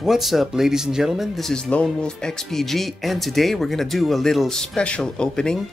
What's up ladies and gentlemen, this is Lone Wolf XPG and today we're gonna do a little special opening.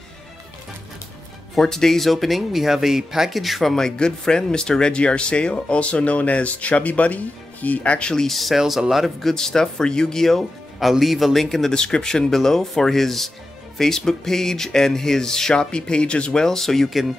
For today's opening, we have a package from my good friend Mr. Reggie Arceo, also known as Chubby Buddy. He actually sells a lot of good stuff for Yu-Gi-Oh! I'll leave a link in the description below for his Facebook page and his Shopee page as well so you can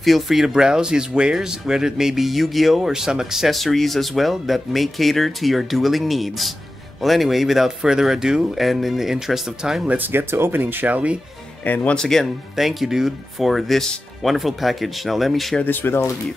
Feel free to browse his wares, whether it may be Yu-Gi-Oh! or some accessories as well that may cater to your dueling needs. Well anyway, without further ado, and in the interest of time, let's get to opening, shall we? And once again, thank you dude for this wonderful package. Now let me share this with all of you.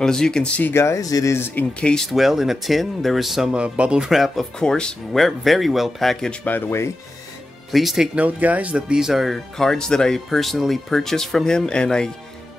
Well, as you can see, guys, it is encased well in a tin. There is some uh, bubble wrap, of course, very well packaged, by the way. Please take note, guys, that these are cards that I personally purchased from him, and I,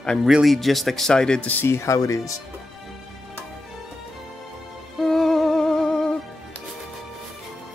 I'm really just excited to see how it is. Uh,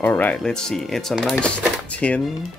Alright, let's see. It's a nice tin.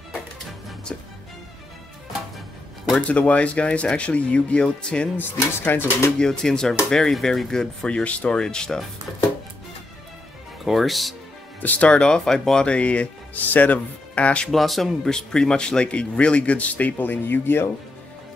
Word to the wise, guys. Actually, Yu-Gi-Oh! tins, these kinds of Yu-Gi-Oh! tins are very, very good for your storage stuff. Of course, to start off, I bought a set of Ash Blossom, is pretty much like a really good staple in Yu-Gi-Oh!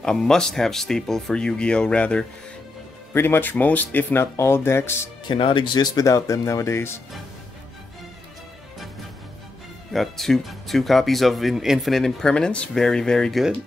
A must-have staple for Yu-Gi-Oh! rather. Pretty much most, if not all decks, cannot exist without them nowadays. Got two two copies of Infinite Impermanence, very very good.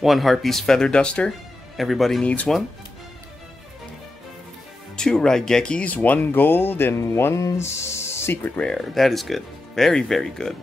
One Harpy's Feather Duster, everybody needs one. Two Raigekis, one gold and one secret rare, that is good. Very, very good.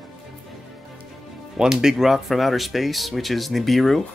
One big rock from outer space, which is Nibiru.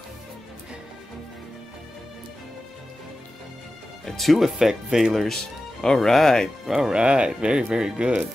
And two effect Veilers. Alright, alright. Very, very good.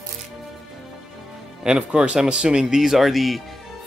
And of course, I'm assuming these are the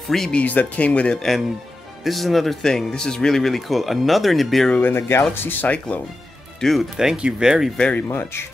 freebies that came with it. And this is another thing. This is really, really cool. Another Nibiru and a Galaxy Cyclone. Dude, thank you very, very much.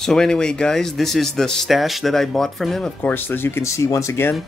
So anyway guys, this is the stash that I bought from him. Of course, as you can see once again,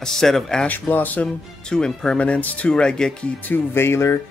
a set of Ash Blossom, two Impermanence, two Raigeki, two Veiler,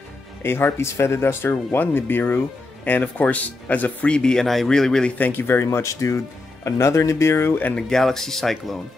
a Harpy's Feather Duster, one Nibiru, and of course, as a freebie, and I really, really thank you very much, dude, another Nibiru and the Galaxy Cyclone.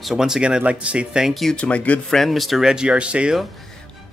So once again, I'd like to say thank you to my good friend, Mr. Reggie Arceo,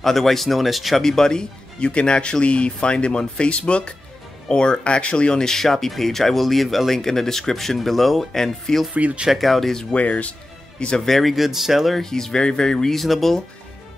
otherwise known as Chubby Buddy. You can actually find him on Facebook, or actually on his Shopee page. I will leave a link in the description below and feel free to check out his wares. He's a very good seller. He's very, very reasonable.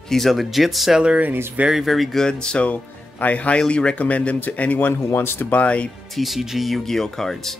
He's a legit seller and he's very, very good. So I highly recommend him to anyone who wants to buy TCG Yu-Gi-Oh cards.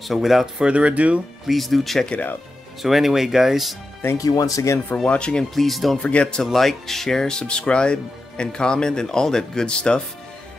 So without further ado, please do check it out. So anyway guys, thank you once again for watching and please don't forget to like, share, subscribe, and comment and all that good stuff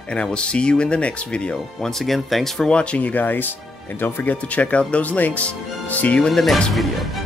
and I will see you in the next video. Once again, thanks for watching you guys, and don't forget to check out those links. See you in the next video.